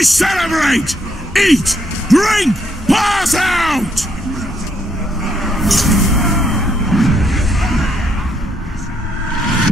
We celebrate! Eat! Drink! Pass out!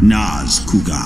Naz Kuga.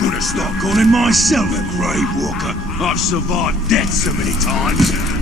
Gonna start calling myself a grave walker. I've survived death so many times.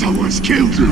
Someone's killed him.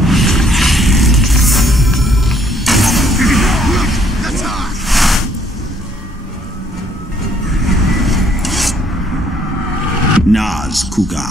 Naz Kuga.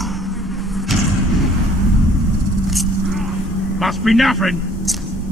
Must be nothing.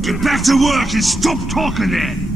Get back to work and stop talking then.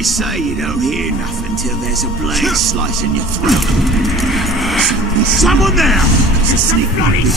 They say you don't hear nothing till there's a blade slicing your throat. Someone there! It's a sneak this.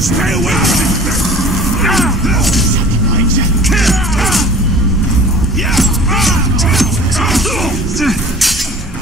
Stay away!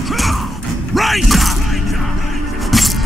from Ranger!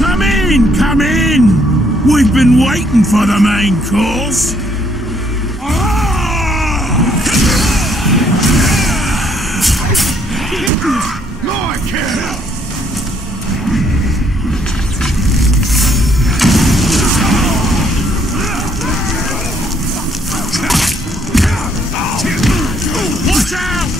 Come in, come in! We've been waiting for the main course.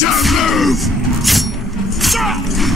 Don't move! Yeah.